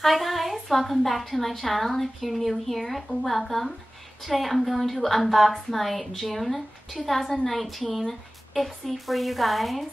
Hi guys, welcome back to my channel if you're new here, welcome. Today I'm going to unbox my June 2019 Ipsy for you guys.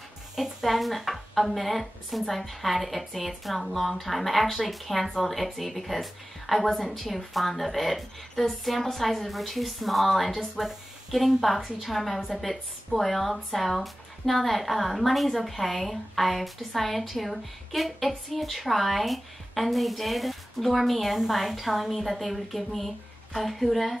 It's been a minute since I've had Ipsy. It's been a long time. I actually canceled Ipsy because I wasn't too fond of it. The sample sizes were too small and just with getting BoxyCharm I was a bit spoiled so now that uh, money's okay, I've decided to give Ipsy a try and they did lure me in by telling me that they would give me a Huda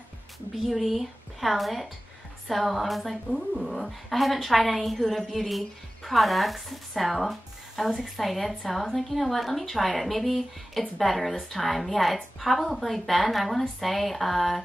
Beauty palette. So I was like, ooh, I haven't tried any Huda Beauty products, so I was excited. So I was like, you know what, let me try it. Maybe it's better this time. Yeah, it's probably been, I wanna say, uh,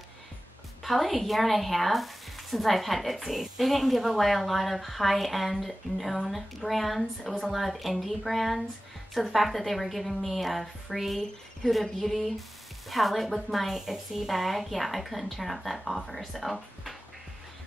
probably a year and a half since I've had Ipsy. They didn't give away a lot of high-end known brands. It was a lot of indie brands. So the fact that they were giving me a free Huda Beauty palette with my Ipsy bag, yeah, I couldn't turn up that offer. So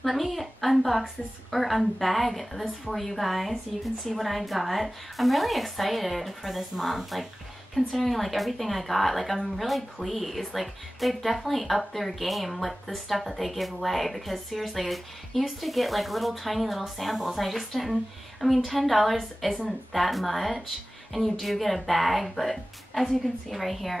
let me unbox this or unbag this for you guys so you can see what I got. I'm really excited for this month. Like considering like everything I got. Like I'm really pleased. Like they've definitely upped their game with the stuff that they give away because seriously, like, used to get like little tiny little samples. I just didn't, I mean $10 isn't that much and you do get a bag but as you can see right here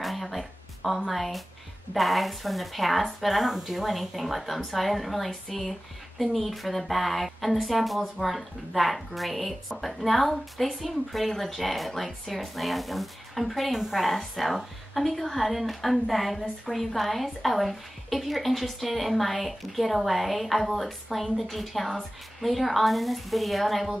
I have like all my bags from the past but I don't do anything with them so I didn't really see the need for the bag. And the samples weren't that great but now they seem pretty legit like seriously like I'm, I'm pretty impressed so let me go ahead and unbag this for you guys. Oh and if you're interested in my getaway I will explain the details later on in this video and I will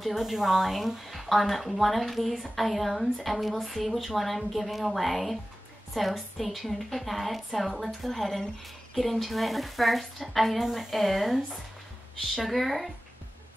do a drawing on one of these items and we will see which one I'm giving away so stay tuned for that so let's go ahead and get into it the first item is Sugar,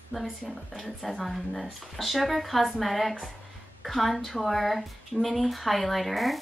let me see what it says on this. Sugar Cosmetics Contour Mini Highlighter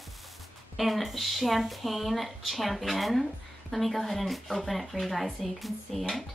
in Champagne Champion. Let me go ahead and open it for you guys so you can see it.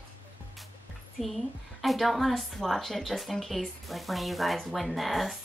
See? I don't want to swatch it just in case like one of you guys win this.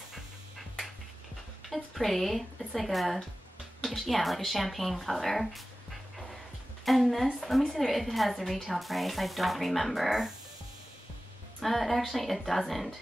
It's pretty. It's like a, like a yeah, like a champagne color. And this, let me see if it has the retail price. I don't remember. Uh, actually, it doesn't.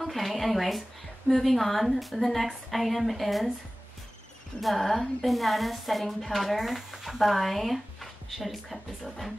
Okay, anyways, moving on. The next item is the Banana Setting Powder by, should I just cut this open?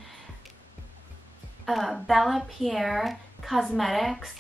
Uh, Bella Pierre Cosmetics.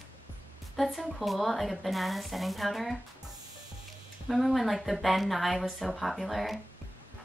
That's so cool, like a banana setting powder. Remember when like the Ben Nye was so popular?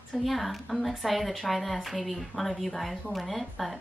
So yeah, I'm excited to try this. Maybe one of you guys will win it, but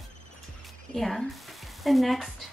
yeah. The next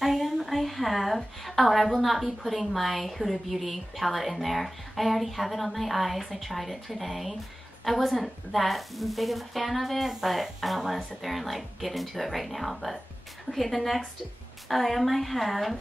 item I have, oh, I will not be putting my Huda Beauty palette in there. I already have it on my eyes. I tried it today. I wasn't that big of a fan of it, but I don't want to sit there and like get into it right now. But okay, the next item I have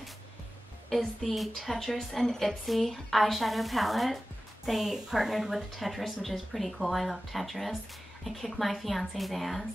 is the Tetris and Ipsy eyeshadow palette. They partnered with Tetris, which is pretty cool. I love Tetris. I kick my fiance's ass.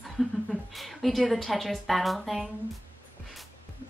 we do the Tetris battle thing.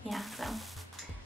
Yeah, so.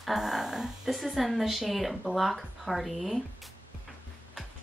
Uh, this is in the shade Block Party.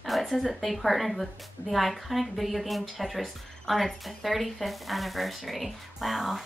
Oh, it says that they partnered with the iconic video game Tetris on its 35th anniversary. Wow.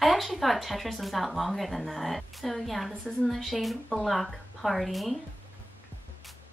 I actually thought Tetris was out longer than that. So yeah, this is in the shade Block Party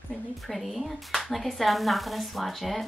really pretty. Like I said, I'm not gonna swatch it.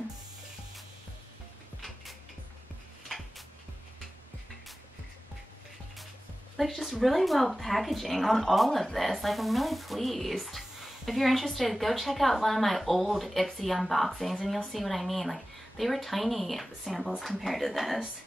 Like just really well packaging on all of this. Like I'm really pleased. If you're interested, go check out one of my old Ipsy unboxings and you'll see what I mean. Like they were tiny samples compared to this.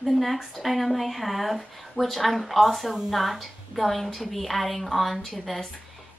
The next item I have, which I'm also not going to be adding on to this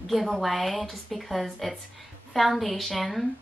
giveaway just because it's foundation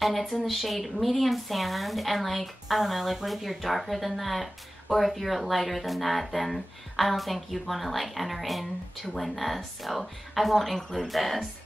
and it's in the shade medium sand and like I don't know like what if you're darker than that or if you're lighter than that then I don't think you'd want to like enter in to win this so I won't include this.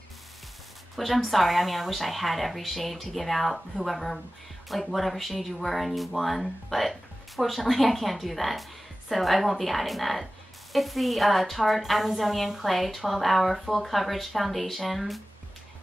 Which I'm sorry I mean I wish I had every shade to give out whoever like whatever shade you were and you won but fortunately I can't do that so I won't be adding that it's the uh, Tarte Amazonian Clay 12 Hour Full Coverage Foundation.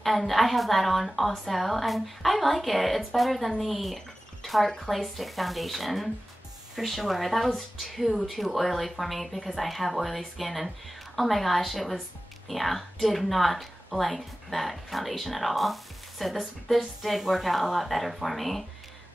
and I have that on also and I like it. It's better than the Tarte Clay Stick Foundation for sure. That was too, too oily for me because I have oily skin and oh my gosh, it was, yeah, did not like that foundation at all. So this, this did work out a lot better for me.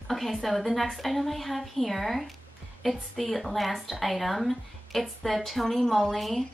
Okay, so the next item I have here, it's the last item. It's the Tony Moly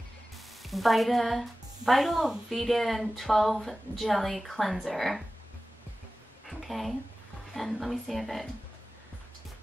Vita, Vital Vita 12 Jelly Cleanser. Okay, and let me see if it,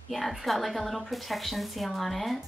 yeah, it's got like a little protection seal on it.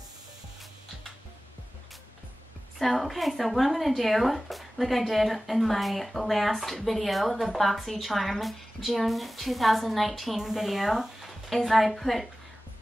So, okay, so what I'm gonna do, like I did in my last video, the BoxyCharm June 2019 video, is I put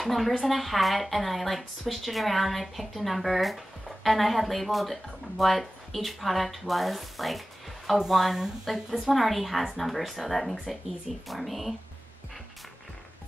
numbers in a hat and I like switched it around and I picked a number and I had labeled what each product was, like a one, like this one already has numbers so that makes it easy for me.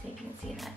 So you can see that.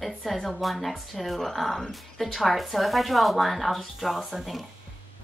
It says a one next to um, the chart. So if I draw a one, I'll just draw something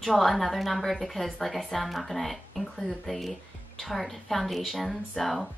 draw another number because like I said, I'm not gonna include the Tarte foundation. So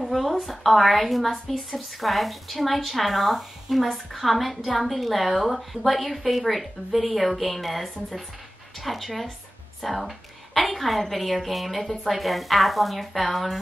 rules are you must be subscribed to my channel. You must comment down below what your favorite video game is since it's Tetris. So any kind of video game, if it's like an app on your phone,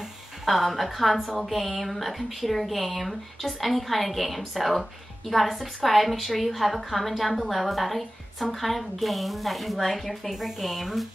um, a console game, a computer game, just any kind of game. So you gotta subscribe. Make sure you have a comment down below about a, some kind of game that you like, your favorite game.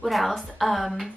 What else? Um,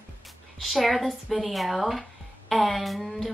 share this video and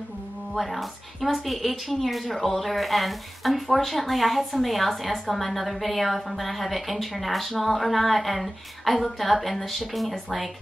what else? You must be 18 years or older and unfortunately I had somebody else ask on my another video if I'm gonna have it international or not and I looked up and the shipping is like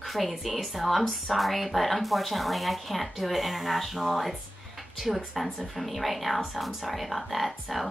crazy so I'm sorry but unfortunately I can't do it international. It's too expensive for me right now, so I'm sorry about that. So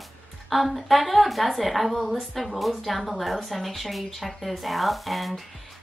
um, that about does it. I will list the rules down below, so make sure you check those out. And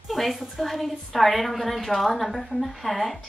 anyways, let's go ahead and get started. I'm gonna draw a number from the hat.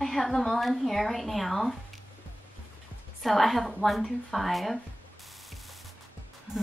I have them all in here right now. So I have one through five.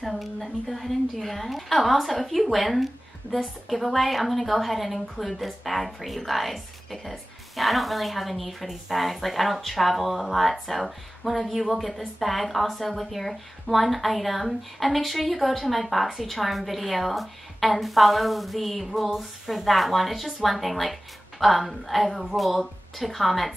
so let me go ahead and do that. Oh, also, if you win this giveaway, I'm gonna go ahead and include this bag for you guys because yeah, I don't really have a need for these bags. Like I don't travel a lot, so one of you will get this bag also with your one item. And make sure you go to my BoxyCharm video and follow the rules for that one. It's just one thing, like um, I have a rule to comment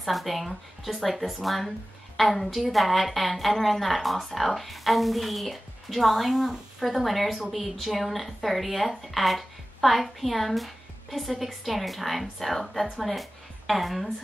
something just like this one and do that and enter in that also. And the drawing for the winners will be June 30th at 5 p.m. Pacific Standard Time. So that's when it ends.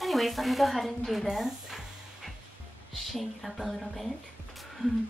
Anyways, let me go ahead and do this. Shake it up a little bit.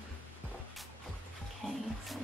okay, so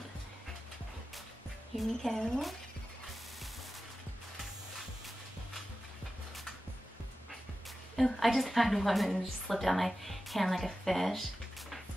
here we go. I just had one and just slipped down my hand like a fish.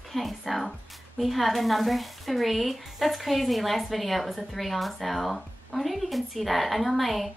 Okay, so we have a number three. That's crazy. Last video it was a three also. I wonder if you can see that. I know my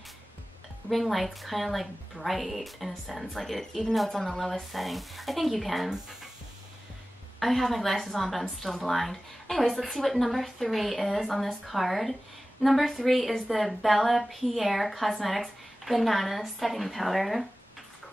ring light's kind of like bright in a sense, like it, even though it's on the lowest setting. I think you can. I have my glasses on, but I'm still blind. Anyways, let's see what number three is on this card. Number three is the Bella Pierre Cosmetics Banana Setting Powder.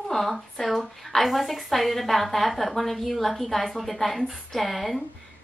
Cool. So I was excited about that, but one of you lucky guys will get that instead.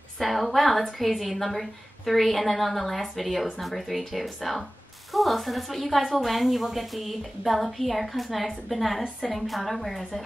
So wow, that's crazy. Number three, and then on the last video it was number three too. So Cool, so that's what you guys will win. You will get the Bella Pierre Cosmetics Banana Setting Powder. Where is it?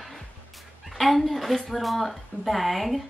And this little bag.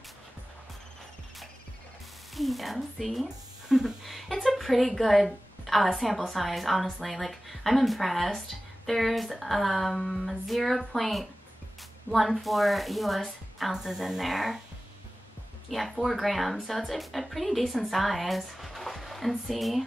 Here you go, see? it's a pretty good uh, sample size, honestly. Like, I'm impressed. There's um, 0.14 US ounces in there. Yeah, four grams, so it's a, a pretty decent size. And see,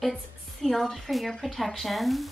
it's sealed for your protection.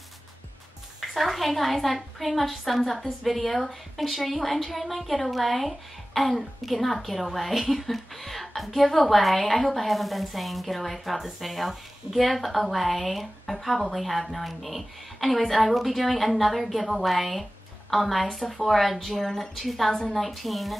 So okay guys, that pretty much sums up this video. Make sure you enter in my getaway and get not getaway, giveaway. I hope I haven't been saying getaway throughout this video. Giveaway, I probably have knowing me. Anyways, I will be doing another giveaway on my Sephora June 2019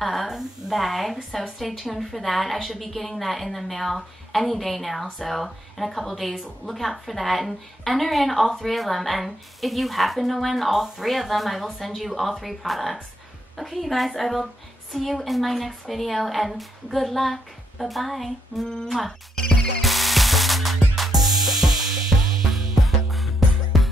uh, bag, so stay tuned for that. I should be getting that in the mail any day now, so in a couple days, look out for that and enter in all three of them. And if you happen to win all three of them, I will send you all three products. Okay, you guys, I will see you in my next video and good luck. Bye-bye.